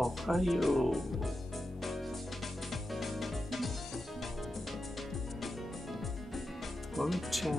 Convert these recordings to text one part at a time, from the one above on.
おはよう。ポンちゃ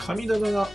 神棚が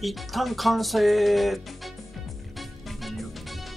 一旦完成。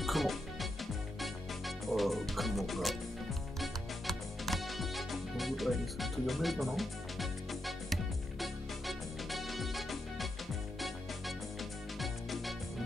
雲。あ雲が。どのぐらいにす？ると読めるかな？こ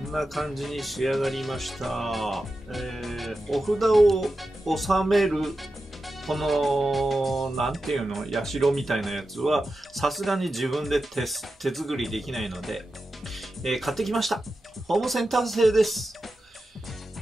んな感じに仕上がりました、えーお札を収めるこのなんていうの社みたいなやつはさすがに自分で手す手作りできないので、えー買ってきましたホームセンター製です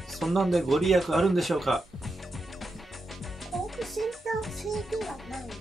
そんなんでご利益あるんでしょうか？ホームセンター製ではないね。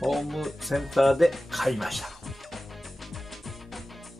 ホームセンターで買いました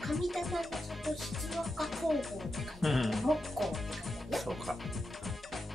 神棚の里静岡工房って書いてある。木工って書いてあるね。そうか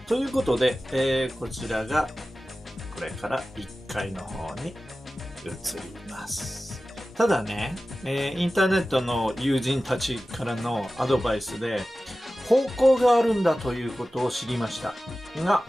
ということで、えーこちらがこれから1階の方に移ります。ただね、えーインターネットの友人たちからのアドバイスで方向があるんだということを知りました。が、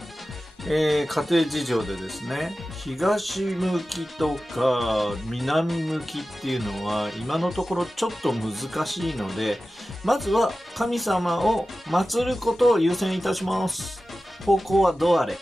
えー家庭事情でですね東向きとか南向きっていうのは今のところちょっと難しいのでまずは神様を祀ることを優先いたします。方向はどうあれ？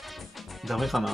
ダメかな？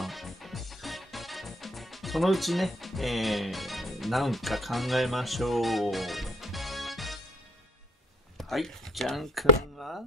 そのうちね、えー、なんか考えましょう。はいジャン君は？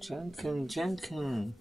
ジャン君ジャン君。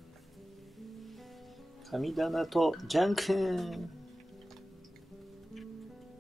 神棚とジャン君。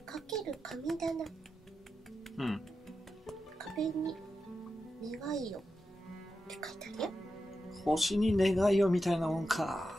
かける神棚、うん。壁に願いをって書いてあるよ。星に願いをみたいなもんか。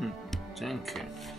うん。うくん。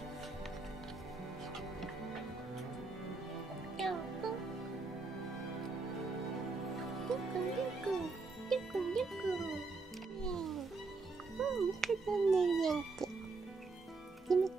気持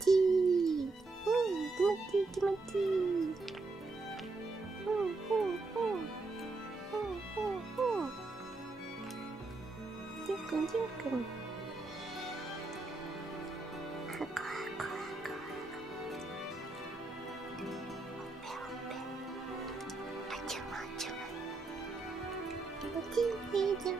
ちいい。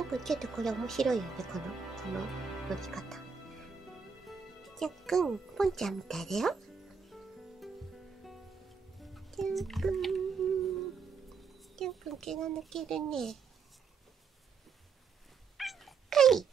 なん。よくちょっとこれ面白いよね、この、この乗り方。じゃんくん、ポンちゃんみたいだよ。じゃんくん。じゃんくん毛が抜けるね。はい。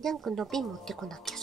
ジャン君の瓶持ってこなきゃ、